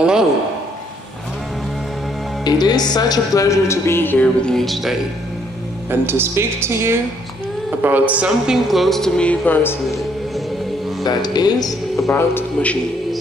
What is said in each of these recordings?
Hello. It is such a pleasure to be here with you today and to speak to you about something close to me personally. That is about machines.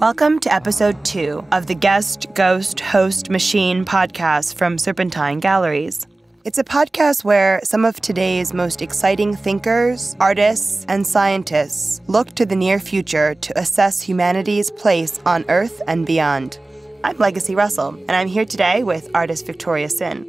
Welcome to episode two of the Guest, Ghost, Host, Machine podcast from Serpentine Galleries. It's a podcast where some of today's most exciting thinkers, artists, and scientists look to the near future to assess humanity's place on Earth and beyond. I'm Legacy Russell, and I'm here today with artist Victoria Sin.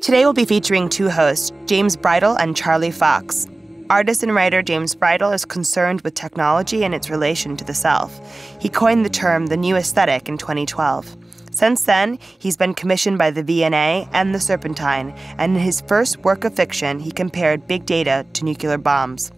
Today we'll be featuring two hosts, James Bridle and Charlie Fox, Artist and writer James Bridle is concerned with technology and its relation to the self. He coined the term the new aesthetic in 2012. Since then, he's been commissioned by the V&A and the Serpentine, and in his first work of fiction, he compared big data to nuclear bombs.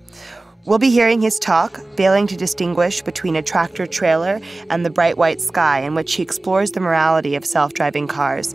We'll be hearing his talk, failing to distinguish between a tractor trailer and the bright white sky, in which he explores the morality of self driving cars.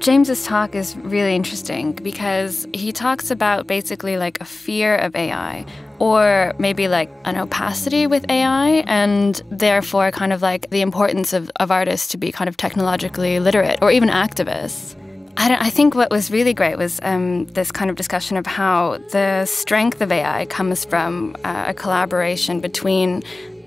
James's talk is really interesting because he talks about basically like a fear of AI or maybe like an opacity with AI and therefore kind of like the importance of, of artists to be kind of technologically literate or even activists. I, I think what was really great was um, this kind of discussion of how the strength of AI comes from uh, a collaboration between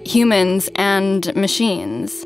humans and machines.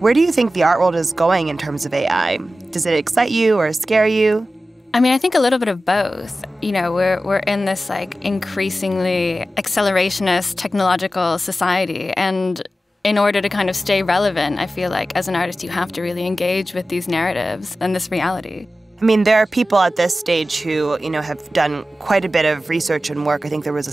Where do you think the art world is going in terms of AI? Does it excite you or scare you? I mean, I think a little bit of both. You know, we're we're in this like increasingly accelerationist technological society and in order to kind of stay relevant, I feel like as an artist you have to really engage with these narratives and this reality. I mean, there are people at this stage who, you know, have done quite a bit of research and work. I think there was a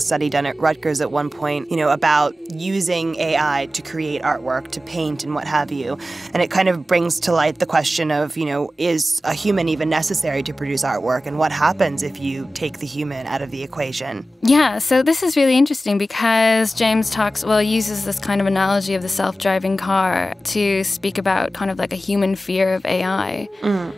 study done at Rutgers at one point, you know, about using AI to create artwork, to paint and what have you. And it kind of brings to light the question of, you know, is a human even necessary to produce artwork? And what happens if you take the human out of the equation? Yeah, so this is really interesting because James talks, well, uses this kind of analogy of the self driving car to speak about kind of like a human fear of AI. Mm.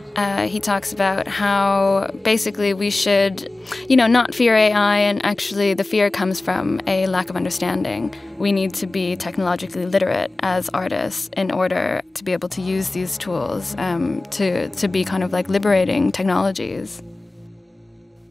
Uh, he talks about how basically we should, you know, not fear AI, and actually the fear comes from a lack of understanding. We need to be technologically literate as artists in order to be able to use these tools um, to, to be kind of like liberating technologies.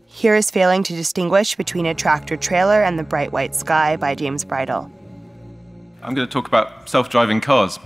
Here is Failing to Distinguish Between a Tractor Trailer and the Bright White Sky by James Bridle. I'm going to talk about self driving cars.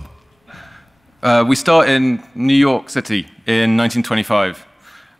Uh, we start in New York City in 1925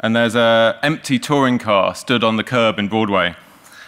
and there's an empty touring car stood on the curb in Broadway.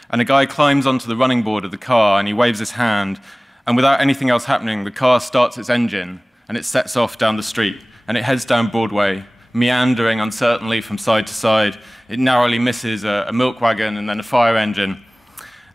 And a guy climbs onto the running board of the car and he waves his hand, and without anything else happening, the car starts its engine and it sets off down the street and it heads down Broadway, meandering uncertainly from side to side. It narrowly misses a, a milk wagon and then a fire engine.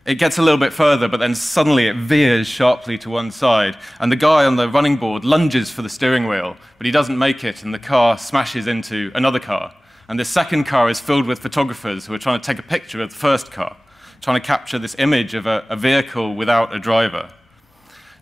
It gets a little bit further, but then suddenly it veers sharply to one side, and the guy on the running board lunges for the steering wheel, but he doesn't make it, and the car smashes into another car. And this second car is filled with photographers who are trying to take a picture of the first car, trying to capture this image of a, a vehicle without a driver.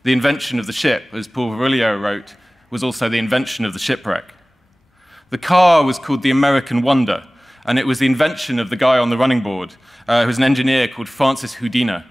The invention of the ship, as Paul Virilio wrote, was also the invention of the shipwreck. The car was called the American Wonder, and it was the invention of the guy on the running board, uh, who was an engineer called Francis Houdina.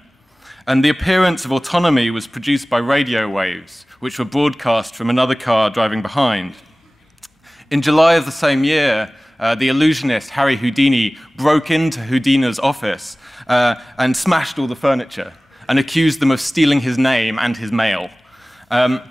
And the appearance of autonomy was produced by radio waves, which were broadcast from another car driving behind. In July of the same year, uh, the illusionist Harry Houdini broke into Houdina's office uh, and smashed all the furniture and accused them of stealing his name and his mail. Um,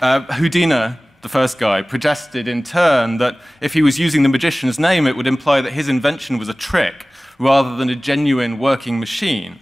uh, Houdina, the first guy, protested in turn that if he was using the magician's name, it would imply that his invention was a trick rather than a genuine working machine.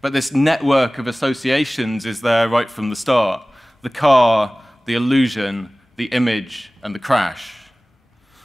But this network of associations is there right from the start the car, the illusion, the image, and the crash.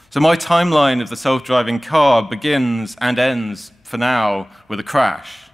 So my timeline of the self-driving car begins and ends, for now, with a crash.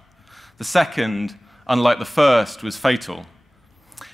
The second, unlike the first, was fatal.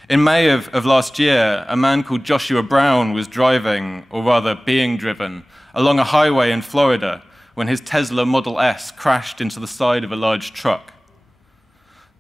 In May of, of last year, a man called Joshua Brown was driving, or rather being driven, along a highway in Florida when his Tesla Model S crashed into the side of a large truck.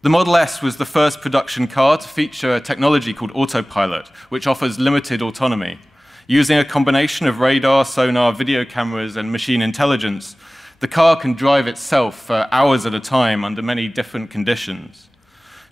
The Model S was the first production car to feature a technology called autopilot, which offers limited autonomy. Using a combination of radar, sonar, video cameras, and machine intelligence, The car can drive itself for hours at a time under many different conditions.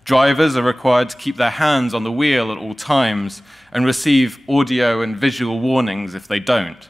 Drivers are required to keep their hands on the wheel at all times and receive audio and visual warnings if they don't.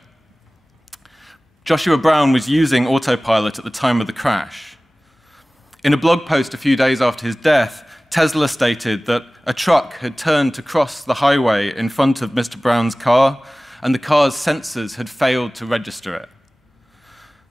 Joshua Brown was using autopilot at the time of the crash. In a blog post a few days after his death, Tesla stated that a truck had turned to cross the highway in front of Mr. Brown's car, and the car's sensors had failed to register it.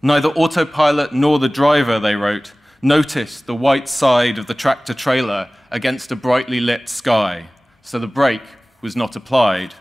Neither autopilot nor the driver, they wrote, noticed the white side of the tractor trailer against a brightly lit sky, so the brake was not applied.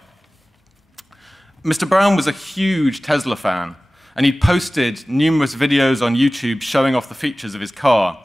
Mr. Brown was a huge Tesla fan, and he'd posted numerous videos on YouTube showing off the features of his car.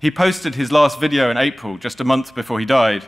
He posted his last video in April, just a month before he died,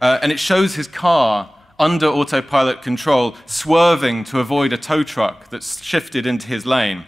uh, and it shows his car under autopilot control swerving to avoid a tow truck that's shifted into his lane.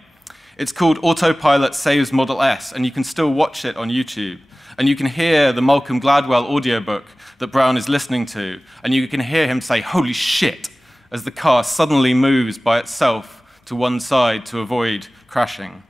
It's called Autopilot Saves Model S, and you can still watch it on YouTube. And you can hear the Malcolm Gladwell audiobook that Brown is listening to, and you can hear him say, Holy shit, as the car suddenly moves by itself to one side to avoid crashing.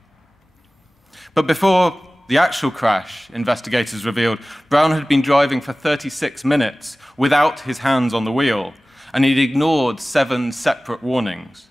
But before the actual crash, investigators revealed, Brown had been driving for 36 minutes without his hands on the wheel, and he'd ignored seven separate warnings.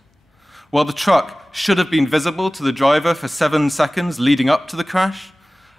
While the truck should have been visible to the driver for seven seconds leading up to the crash,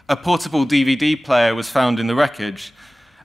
a portable DVD player was found in the wreckage,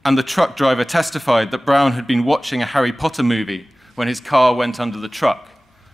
and the truck driver testified that Brown had been watching a Harry Potter movie when his car went under the truck,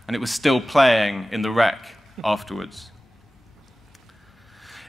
and it was still playing in the wreck afterwards.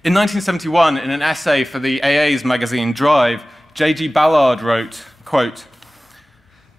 In 1971, in an essay for the AA's magazine Drive, J.G. Ballard wrote, quote,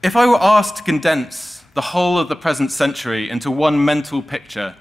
If I were asked to condense the whole of the present century into one mental picture,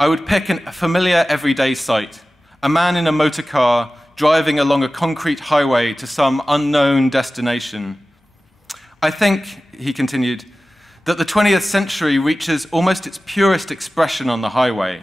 I would pick a familiar everyday sight a man in a motor car driving along a concrete highway to some unknown destination. I think, he continued, that the 20th century reaches almost its purest expression on the highway.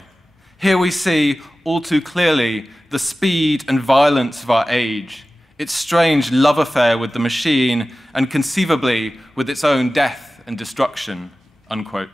Here we see all too clearly the speed and violence of our age, its strange love affair with the machine, and conceivably with its own death and destruction, unquote.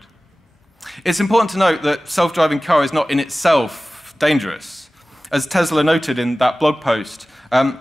It's important to note that self-driving car is not in itself dangerous. As Tesla noted in that blog post, um,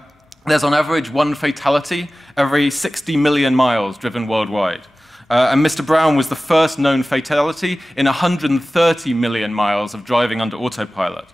there's on average one fatality every 60 million miles driven worldwide. Uh, and Mr. Brown was the first known fatality in 130 million miles of driving under autopilot.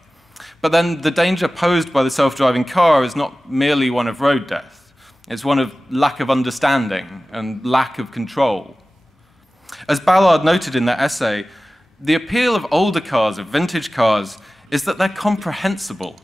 But then the danger posed by the self-driving car is not merely one of road death. It's one of lack of understanding and lack of control. As Ballard noted in that essay, the appeal of older cars, of vintage cars, is that they're comprehensible.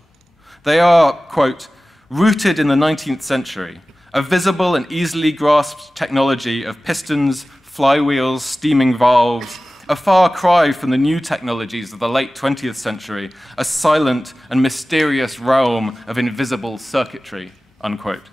They are, quote, rooted in the 19th century, a visible and easily grasped technology of pistons, flywheels, steaming valves, a far cry from the new technologies of the late 20th century, a silent and mysterious realm of invisible circuitry, unquote.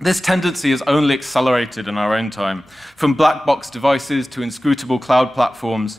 This tendency is only accelerated in our own time, from black box devices to inscrutable cloud platforms.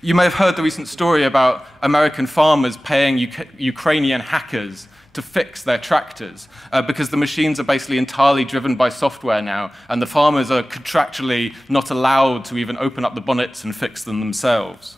You may have heard the recent story about American farmers paying UK Ukrainian hackers to fix their tractors uh, because the machines are basically entirely driven by software now, and the farmers are contractually not allowed to even open up the bonnets and fix them themselves.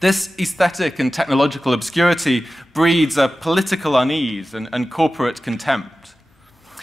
This aesthetic and technological obscurity breeds a political unease and, and corporate contempt.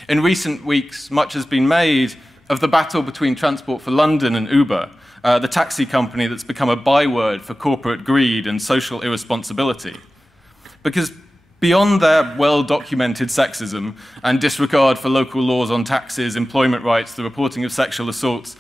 In recent weeks, much has been made of the battle between Transport for London and Uber, uh, the taxi company that's become a byword for corporate greed and social irresponsibility. Because beyond their well documented sexism and disregard for local laws on taxes, employment rights, the reporting of sexual assaults,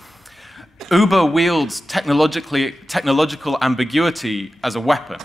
Uber wields technological ambiguity as a weapon.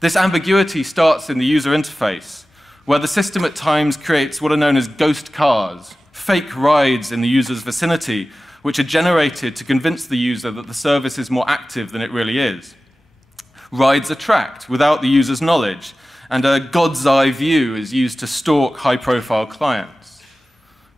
This ambiguity starts in the user interface where the system at times creates what are known as ghost cars, fake rides in the user's vicinity, which are generated to convince the user that the service is more active than it really is. Rides are tracked without the user's knowledge, and a God's eye view is used to stalk high profile clients.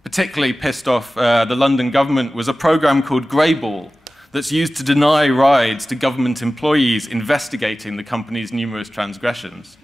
Particularly pissed off uh, the London government was a program called Greyball that's used to deny rides to government employees investigating the company's numerous transgressions.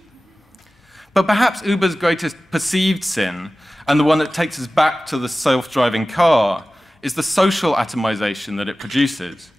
But perhaps Uber's greatest perceived sin, and the one that takes us back to the self driving car, is the social atomization that it produces.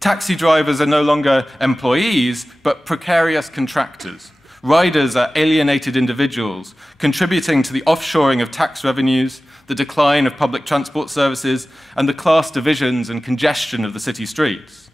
Taxi drivers are no longer employees, but precarious contractors. Riders are alienated individuals, contributing to the offshoring of tax revenues, the decline of public transport services, and the class divisions and congestion of the city streets.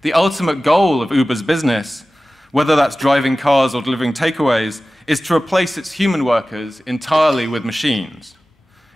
The ultimate goal of Uber's business, whether that's driving cars or delivering takeaways, is to replace its human workers entirely with machines.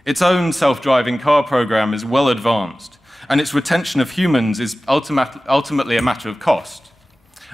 Its own self driving car program is well advanced, and its retention of humans is ultimately a matter of cost.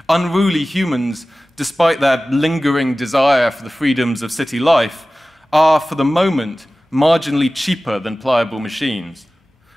Unruly humans, despite their lingering desire for the freedoms of city life, are, for the moment, marginally cheaper than pliable machines.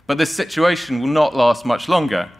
But this situation will not last much longer,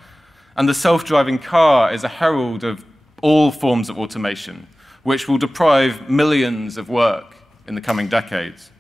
and the self driving car is a herald of all forms of automation, which will deprive millions of work in the coming decades.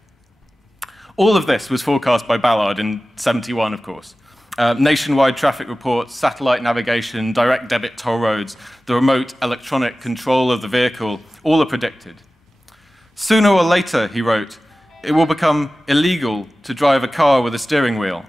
All of this was forecast by Ballard in 71, of course. Uh, nationwide traffic reports, satellite navigation, direct debit toll roads, the remote electronic control of the vehicle, all are predicted. Sooner or later, he wrote, it will become illegal to drive a car with a steering wheel.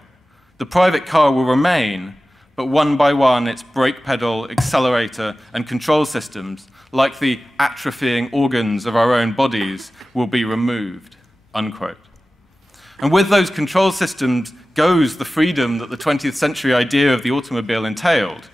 The private car will remain, but one by one, its brake pedal, accelerator, and control systems, like the atrophying organs of our own bodies, will be removed. Unquote. And with those control systems goes the freedom that the 20th century idea of the automobile entailed.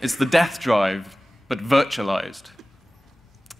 It's the death drive, but virtualized.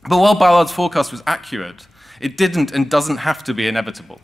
But while Ballard's forecast was accurate, it didn't and doesn't have to be inevitable.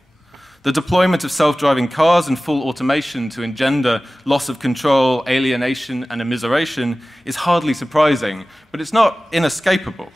The deployment of self-driving cars and full automation to engender loss of control, alienation, and immiseration is hardly surprising, but it's not inescapable.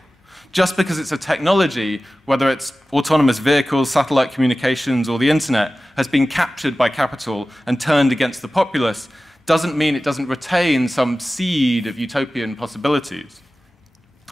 Just because it's a technology, whether it's autonomous vehicles, satellite communications, or the internet, has been captured by capital and turned against the populace, doesn't mean it doesn't retain some seed of utopian possibilities.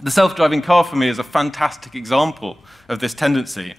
The self-driving car for me is a fantastic example of this tendency,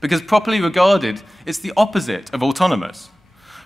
because properly regarded, it's the opposite of autonomous.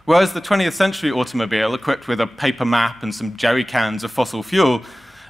Whereas the 20th century automobile, equipped with a paper map and some jerry cans of fossil fuel,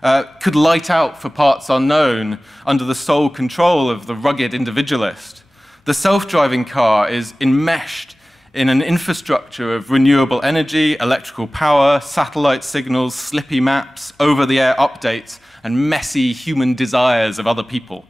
uh, could light out for parts unknown under the sole control of the rugged individualist. The self-driving car is enmeshed in an infrastructure of renewable energy, electrical power, satellite signals, slippy maps, over-the-air updates, and messy human desires of other people.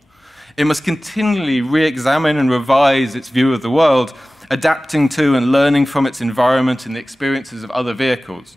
It must continually re-examine and revise its view of the world, adapting to and learning from its environment and the experiences of other vehicles.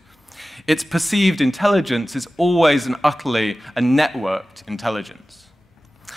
Its perceived intelligence is always and utterly a networked intelligence.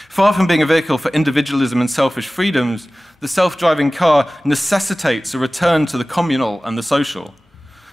Far from being a vehicle for individualism and selfish freedoms, the self-driving car necessitates a return to the communal and the social.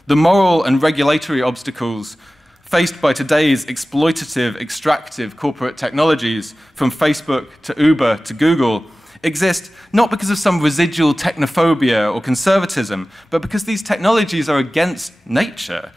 The moral and regulatory obstacles faced by today's exploitative, extractive corporate technologies, from Facebook to Uber to Google, exist not because of some residual technophobia or conservatism, but because these technologies are against nature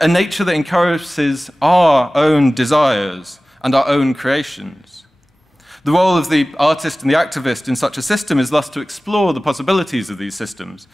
a, nature that encourages our own desires and our own creations. The role of the artist and the activist in such a system is thus to explore the possibilities of these systems,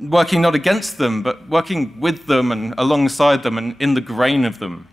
working not against them, but working with them and alongside them and in the grain of them.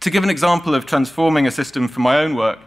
To give an example of transforming a system from my own work,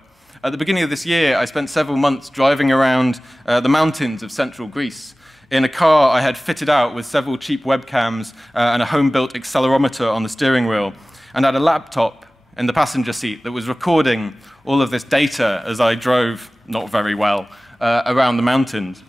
at the beginning of this year, I spent several months driving around uh, the mountains of central Greece, in a car I had fitted out with several cheap webcams uh, and a home-built accelerometer on the steering wheel, and had a laptop in the passenger seat that was recording all of this data as I drove, not very well, uh, around the mountains.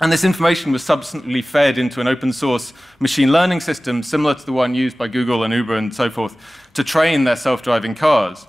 And this information was subsequently fed into an open source machine learning system similar to the one used by Google and Uber and so forth to train their self-driving cars.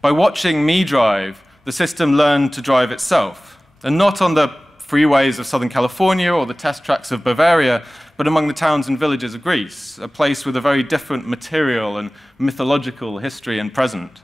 By watching me drive, the system learned to drive itself, and not on the freeways of Southern California or the test tracks of Bavaria, but among the towns and villages of Greece, a place with a very different material and mythological history and present.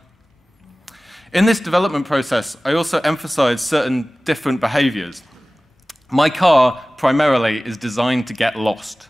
In this development process, I also emphasize certain different behaviors. My car, primarily, is designed to get lost.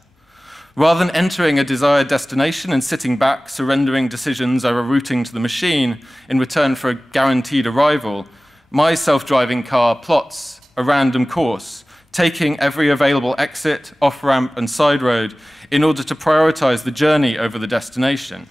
Rather than entering a desired destination and sitting back, surrendering decisions over routing to the machine in return for a guaranteed arrival, my self-driving car plots a random course, taking every available exit, off-ramp, and side road in order to prioritize the journey over the destination.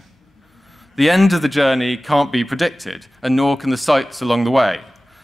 The end of the journey can't be predicted, and nor can the sights along the way.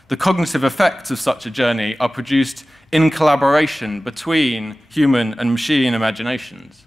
The cognitive effects of such a journey are produced in collaboration between human and machine imaginations.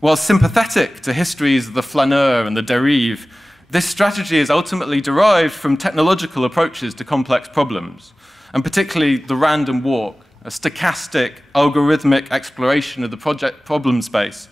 While sympathetic to histories of the flaneur and the dérive, this strategy is ultimately derived from technological approaches to complex problems, and particularly the random walk, a stochastic, algorithmic exploration of the project problem space,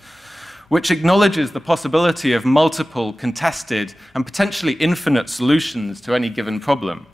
which acknowledges the possibility of multiple, contested, and potentially infinite solutions to any given problem.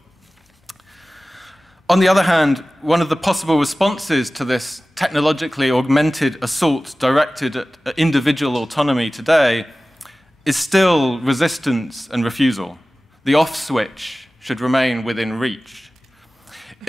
On the other hand, one of the possible responses to this technologically augmented assault directed at individual autonomy today is still resistance and refusal. The off switch should remain within reach.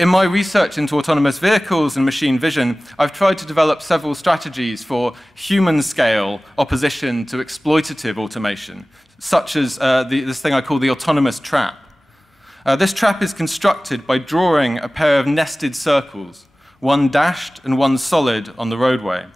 In my research into autonomous vehicles and machine vision, I've tried to develop several strategies for human scale opposition to exploitative automation, such as uh, the, this thing I call the autonomous trap. Uh, this trap is constructed by drawing a pair of nested circles, one dashed and one solid on the roadway.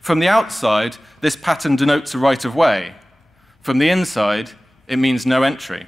From the outside, this pattern denotes a right of way, from the inside, it means no entry.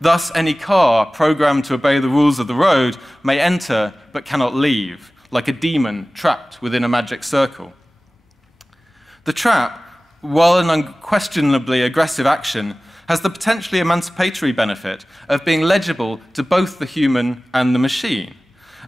Thus, any car programmed to obey the rules of the road may enter but cannot leave, like a demon trapped within a magic circle. The trap, while an unquestionably aggressive action, has the potentially emancipatory benefit of being legible to both the human and the machine,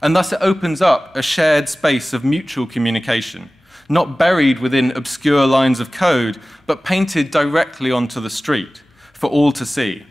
and thus it opens up a shared space of mutual communication not buried within obscure lines of code, but painted directly onto the street for all to see.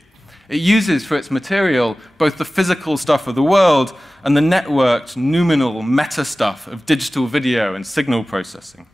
It uses for its material both the physical stuff of the world and the networked, numinal, meta stuff of digital video and signal processing.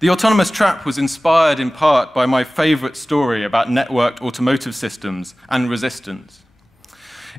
The autonomous trap was inspired in part by my favorite story about networked automotive systems and resistance.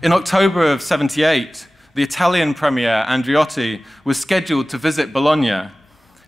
In October of 78, the Italian premier Andreotti was scheduled to visit Bologna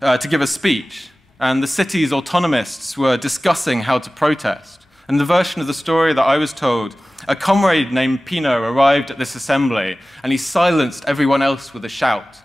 uh, to give a speech, and the city's autonomists were discussing how to protest. And the version of the story that I was told, a comrade named Pino arrived at this assembly, and he silenced everyone else with a shout.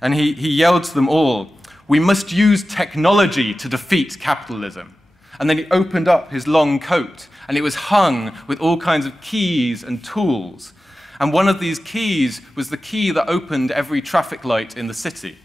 And he, he yelled to them all, We must use technology to defeat capitalism. And then he opened up his long coat, and it was hung with all kinds of keys and tools. And one of these keys was the key that opened every traffic light in the city.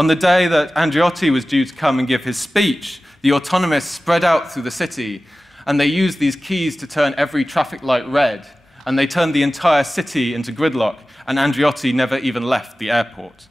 On the day that Andreotti was due to come and give his speech, the autonomists spread out through the city, and they used these keys to turn every traffic light red, and they turned the entire city into gridlock, and Andreotti never even left the airport.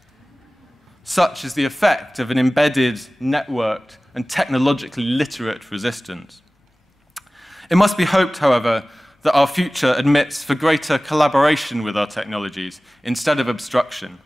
Such is the effect of an embedded, networked, and technologically literate resistance. It must be hoped, however, that our future admits for greater collaboration with our technologies instead of obstruction.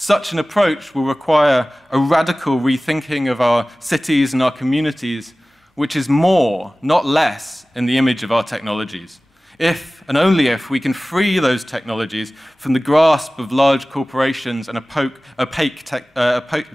Such an approach will require a radical rethinking of our cities and our communities, which is more, not less, in the image of our technologies. If and only if we can free those technologies from the grasp of large corporations and opaque, opaque, tech, uh, opaque,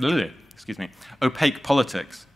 excuse me, opaque politics.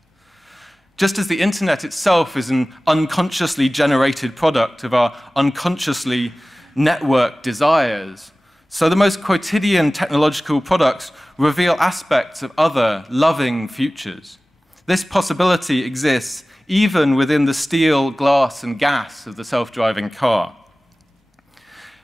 Just as the internet itself is an unconsciously generated product of our unconsciously networked desires, so the most quotidian technological products reveal aspects of other loving futures. This possibility exists even within the steel, glass, and gas of the self-driving car.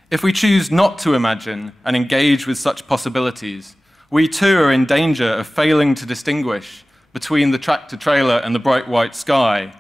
If we choose not to imagine and engage with such possibilities, we too are in danger of failing to distinguish between the tractor-trailer and the bright white sky,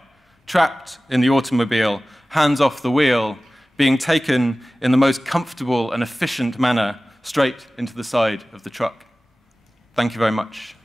trapped in the automobile, hands off the wheel, being taken in the most comfortable and efficient manner straight into the side of the truck. Thank you very much.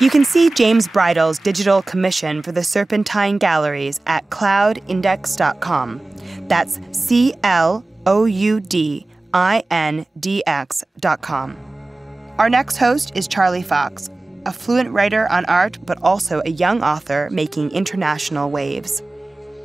You can see James Bridle's digital commission for the Serpentine Galleries at cloudindx.com. That's C L O U D I N D X.com. Our next host is Charlie Fox, a fluent writer on art, but also a young author making international waves.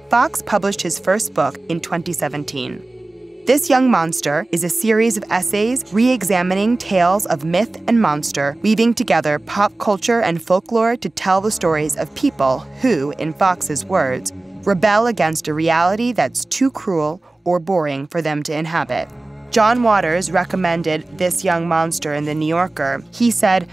Fox published his first book in 2017. This Young Monster is a series of essays re examining tales of myth and monster, weaving together pop culture and folklore to tell the stories of people who, in Fox's words, rebel against a reality that's too cruel or boring for them to inhabit. John Waters recommended This Young Monster in The New Yorker. He said,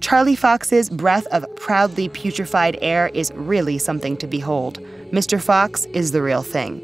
Charlie Fox's breath of proudly putrefied air is really something to behold. Mr. Fox is the real thing.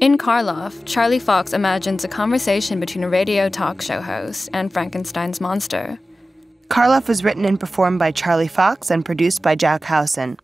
In Karloff, Charlie Fox imagines a conversation between a radio talk show host and Frankenstein's monster. Karloff was written and performed by Charlie Fox and produced by Jack Howson.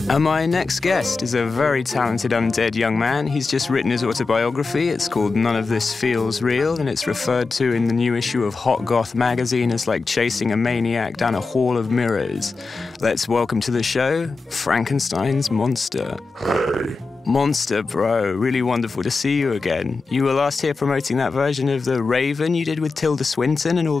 And my next guest is a very talented undead young man. He's just written his autobiography. It's called None of This Feels Real, and it's referred to in the new issue of Hot Goth magazine as like chasing a maniac down a hall of mirrors. Let's welcome to the show Frankenstein's Monster. Hey. Monster, bro. Really wonderful to see you again. You were last here promoting that version of The Raven you did with Tilda Swinton and all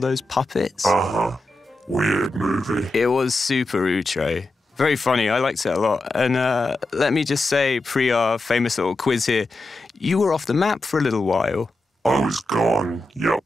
those puppets. Uh huh. Weird movie. It was super outre. Very funny. I liked it a lot. And uh, let me just say, pre our famous little quiz here, you were off the map for a little while. I was gone. Yep.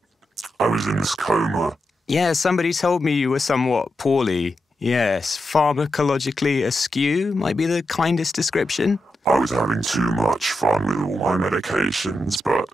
I was in this coma. Yeah, somebody told me you were somewhat poorly. Yes, pharmacologically askew might be the kindest description. I was having too much fun with all my medications, but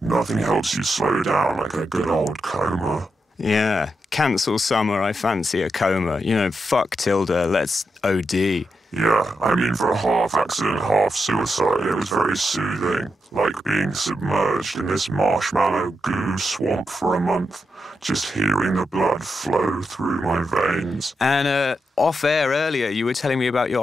nothing helps you slow down like a good old coma. Yeah, cancel summer, I fancy a coma. You know, fuck Tilda, let's OD. Yeah, I mean, for half accident, half suicide, it was very soothing. Like being submerged in this marshmallow goo swamp for a month, just hearing the blood flow through my veins. And uh, off air earlier, you were telling me about your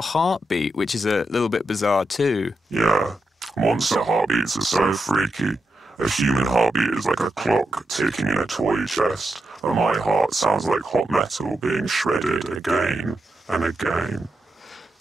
heartbeat, which is a little bit bizarre too. Yeah, monster heartbeats are so freaky. A human heartbeat is like a clock ticking in a toy chest, and my heart sounds like hot metal being shredded again and again.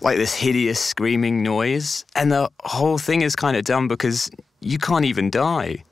Like this hideous screaming noise. And the whole thing is kind of dumb because you can't even die.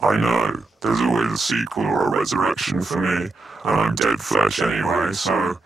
I know, there's always a sequel or a resurrection for me, and I'm dead flesh anyway, so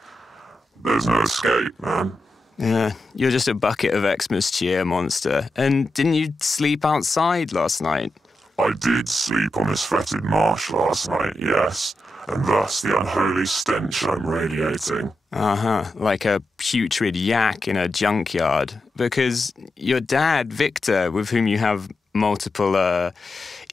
there's no escape, man. Yeah, you're just a bucket of Xmas cheer monster. And didn't you sleep outside last night? I did sleep on this fetid marsh last night, yes, and thus the unholy stench I'm radiating. Uh huh. Like a putrid yak in a junkyard. Because your dad, Victor, with whom you have multiple uh,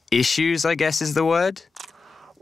issues, I guess is the word.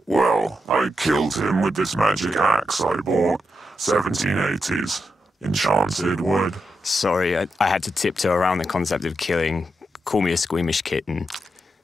Well, I killed him with this magic axe I bought, 1780s, enchanted wood. Sorry, I, I had to tiptoe around the concept of killing. Call me a squeamish kitten.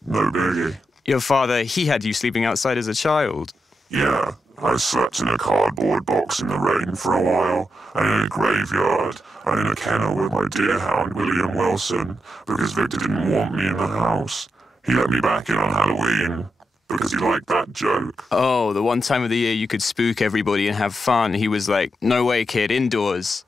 No biggie. Your father, he had you sleeping outside as a child. Yeah, I slept in a cardboard box in the rain for a while, and in a graveyard, and in a kennel with my deerhound William Wilson, because Victor didn't want me in the house. He let me back in on Halloween, because he liked that joke. Oh, the one time of the year you could spook everybody and have fun. He was like, no way, kid, indoors.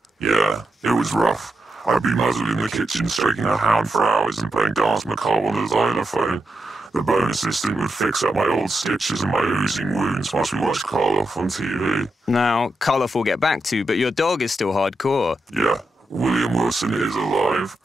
Yeah, it was rough. I'd be muzzled in the kitchen stroking a hound for hours and playing Danse Macabre on the xylophone. The bone assistant would fix up my old stitches and my oozing wounds whilst we watched Karloff on TV. Now, Karloff will get back to, but your dog is still hardcore. Yeah, William Wilson is alive.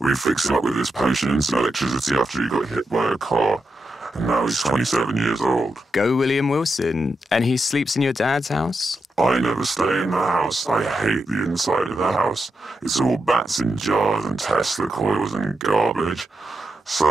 We fixed him up with his potion and electricity after he got hit by a car. And now he's 27 years old. Go, William Wilson. And he sleeps in your dad's house? I never stay in the house. I hate the inside of the house. It's all bats in jars and Tesla coils and garbage. So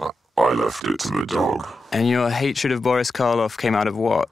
I, I left it to the dog. And your hatred of Boris Karloff came out of what?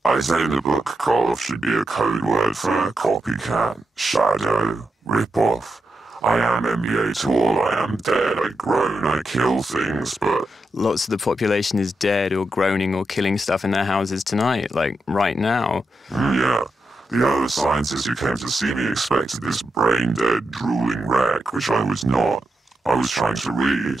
I say in the book, Karloff should be a code word for copycat, shadow, rip-off. I am NBA to all, I am dead, I groan, I kill things, but Lots of the population is dead or groaning or killing stuff in their houses tonight, like right now. Mm, Yeah, the other scientists who came to see me expected this brain dead, drooling wreck, which I was not. I was trying to read.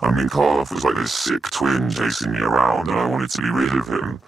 I mean, Karloff was like this sick twin chasing me around, and I wanted to be rid of him.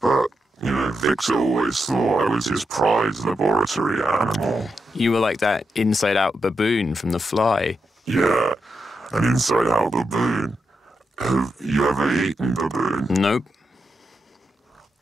But, you know, Victor always thought I was his prize laboratory animal. You were like that inside out baboon from The Fly. Yeah, an inside out baboon. Have you ever eaten baboon? Nope.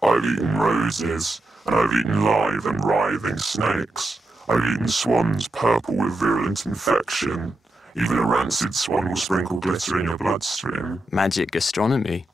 I've eaten roses, and I've eaten live and writhing snakes. I've eaten swans purple with virulent infection. Even a rancid swan will sprinkle glitter in your bloodstream. Magic gastronomy.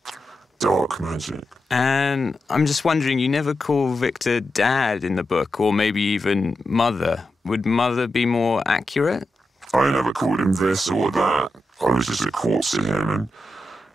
Dark magic. And I'm just wondering, you never call Victor dad in the book, or maybe even mother. Would mother be more accurate? I never called him this or that. I was just a corpse to him, and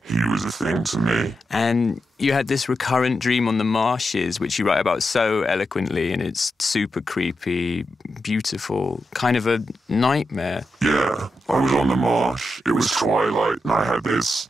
he was a thing to me. And you had this recurrent dream on the marshes, which you write about so eloquently, and it's super creepy, beautiful, kind of a nightmare. Yeah, I was on the marsh. It was twilight, and I had this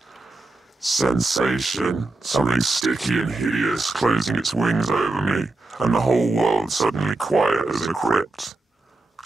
sensation, something sticky and hideous closing its wings over me, and the whole world suddenly quiet as a crypt.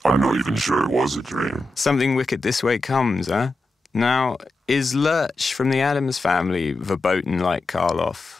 I'm not even sure it was a dream. Something wicked this way comes, huh? Now, is Lurch from the Addams family verboten like Karloff?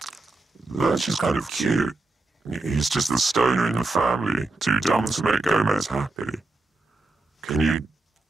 Lurch is kind of cute. He's just the stoner in the family, too dumb to make Gomez happy. Can you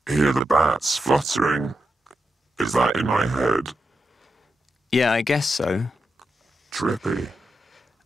hear the bats fluttering? Is that in my head? Yeah, I guess so. Trippy.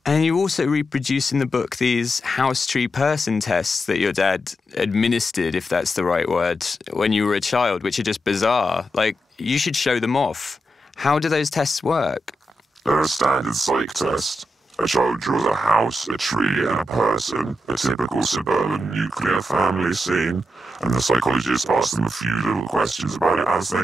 And you also reproduce in the book these house tree person tests that your dad administered, if that's the right word, when you were a child, which are just bizarre. Like, you should show them off. How do those tests work? They're a standard psych test. A child draws a house, a tree, and a person, a typical suburban nuclear family scene, and the psychologist asks them a few little questions about it as they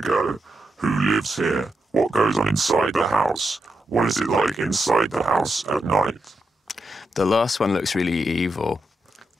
go. Who lives here? What goes on inside the house? What is it like inside the house at night? The last one looks really evil.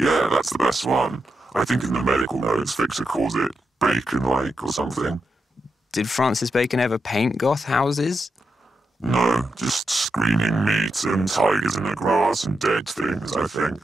Yeah, that's the best one. I think in the medical notes, Victor calls it bacon-like or something. Did Francis Bacon ever paint goth houses? No, just screaming meat and tigers in the grass and dead things, I think.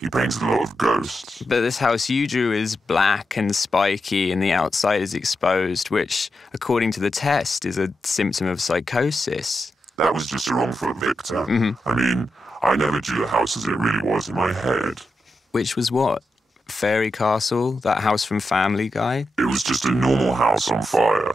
He painted a lot of ghosts. But this house you drew is black and spiky and the outside is exposed, which, according to the test, is a symptom of psychosis. That was just a wrong for Victor. Mm-hmm. I mean, I never drew the house as it really was in my head. Which was what? Fairy Castle? That house from Family Guy? It was just a normal house on fire.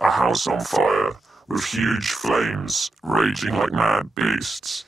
A house on fire with huge flames raging like mad beasts.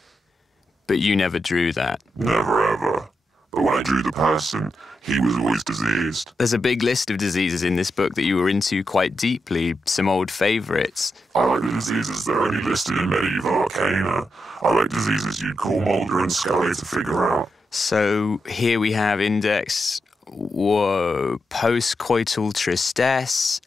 But you never drew that. Never ever. But when I drew the person, he was always diseased. There's a big list of diseases in this book that you were into quite deeply, some old favourites. I like the diseases that are only listed in medieval arcana. I like diseases you'd call Mulder and Scully to figure out. So here we have index, whoa, postcoital tristesse,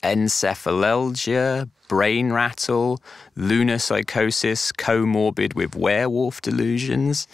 encephalalgia, brain rattle, lunar psychosis, comorbid with werewolf delusions.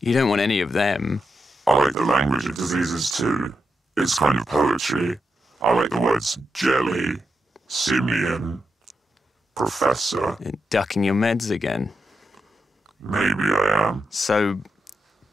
You don't want any of them. I like the language of diseases too. It's kind of poetry. I like the words jelly, simian, professor. Ducking your meds again. Maybe I am. So,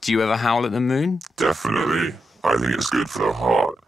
do you ever howl at the moon? Definitely. I think it's good for the heart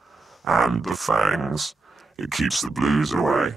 and the fangs. It keeps the blues away.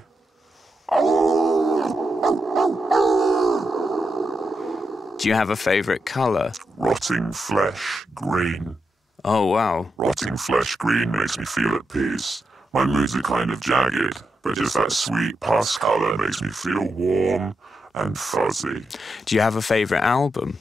Do you have a favourite colour? Rotting flesh, green. Oh, wow. Rotting flesh green makes me feel at peace. My moods are kind of jagged, but just that sweet pus colour makes me feel warm and fuzzy. Do you have a favourite album?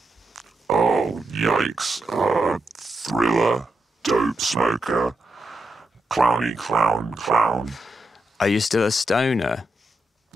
Oh, yikes. Uh, thriller, dope smoker, clowny clown clown. Are you still a stoner?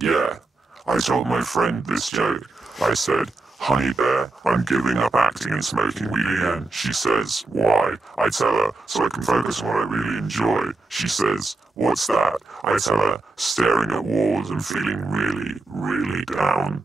Yeah, I told my friend this joke. I said, Honey Bear, I'm giving up acting and smoking weed again. She says, Why? I tell her, so I can focus on what I really enjoy. She says, What's that? I tell her, staring at walls and feeling really, really down.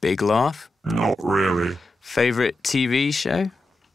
Big laugh? Not really. Favourite TV show?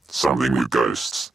Something with ghosts.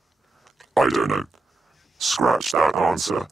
I don't know. Scratch that answer.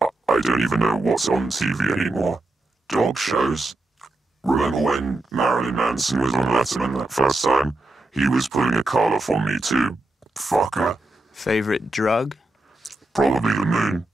I, I don't even know what's on TV anymore. Dog shows. Remember when Marilyn Manson was on Letterman that first time? He was pulling a off on me too. Fucker. Favourite drug? Probably the moon.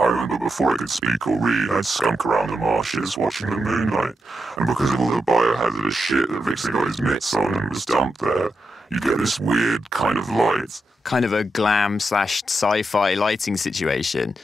I remember before I could speak or read, I'd skunk around the marshes watching the moonlight. And because of all the biohazardous shit that Victor got his mitts on and was dumped there, you get this weird kind of light. Kind of a glam slash sci fi lighting situation.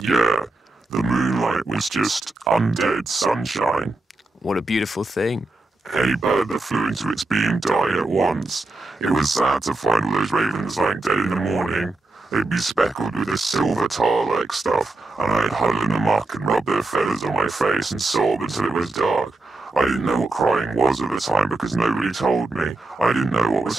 Yeah, the moonlight was just undead sunshine. What a beautiful thing. Any bird that flew into its beam died at once. It was sad to find all those ravens lying dead in the morning. They'd be speckled with this silver tar-like stuff, and I'd huddle in the muck and rub their feathers on my face and sob until it was dark. I didn't know what crying was at the time because nobody told me. I didn't know what was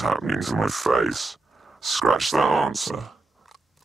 happening to my face. Scratch that answer.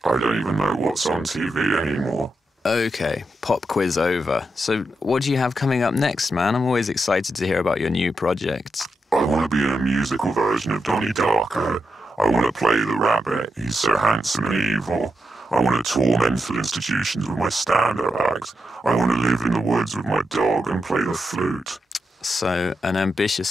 I don't even know what's on TV anymore. Okay, pop quiz over. So, what do you have coming up next, man? I'm always excited to hear about your new projects. I want to be in a musical version of Donnie Darko. I want to play the rabbit. He's so handsome and evil. I want to tour mental institutions with my stand-up act. I want to live in the woods with my dog and play the flute. So, an ambitious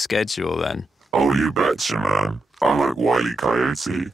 schedule then. Oh, you betcha, man. I'm like Wile E. Coyote.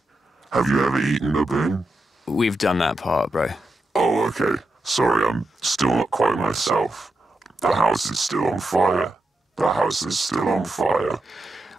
Have you ever eaten a bin? We've done that part, bro. Oh, okay. Sorry, I'm still not quite myself. The house is still on fire. The house is still on fire.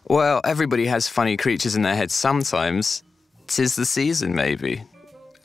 Well, everybody has funny creatures in their heads sometimes. Tis the season, maybe.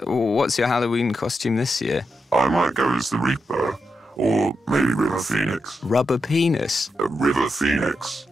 What's your Halloween costume this year? I might go as the Reaper, or maybe River Phoenix. Rubber penis. A River Phoenix.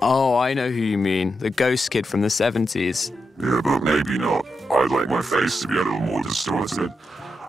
Oh, I know who you mean. The ghost kid from the 70s. Yeah, but maybe not. I'd like my face to be a little more distorted.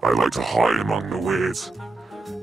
I'd like to hide among the weeds.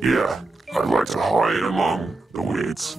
Yeah, I'd like to hide among the weeds.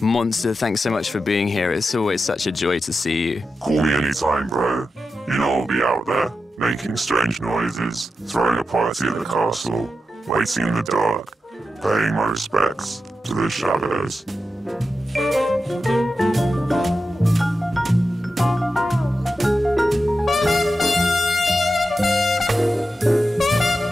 Monster, thanks so much for being here. It's always such a joy to see you. Call me anytime, bro. You know I'll be out there, making strange noises, throwing a party at the castle, waiting in the dark, paying my respects to the shadows.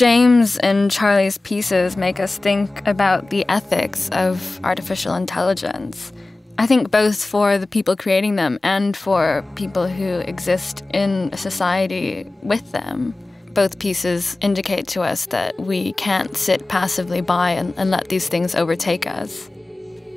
James and Charlie's pieces make us think about the ethics of artificial intelligence. I think both for the people creating them and for people who exist in society with them. Both pieces indicate to us that we can't sit passively by and, and let these things overtake us.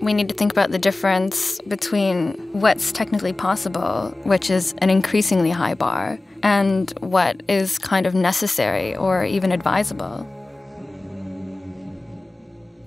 We need to think about the difference between what's technically possible, which is an increasingly high bar, and what is kind of necessary or even advisable.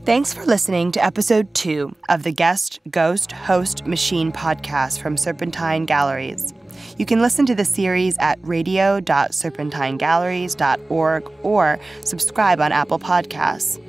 Thanks for listening to episode two of the Guest Ghost Host Machine podcast from Serpentine Galleries. You can listen to the series at radio.serpentinegalleries.org or subscribe on Apple Podcasts.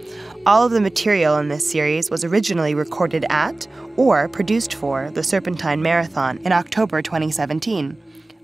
All of the material in this series was originally recorded at or produced for the Serpentine Marathon in October 2017.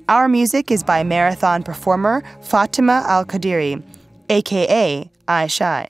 Our music is by marathon performer Fatima Al Qadiri, aka Ayshay.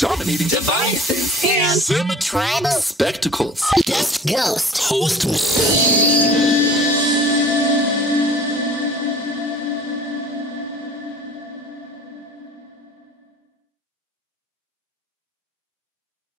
dominating devices and tribal spectacles. Guest Ghost Host Machine.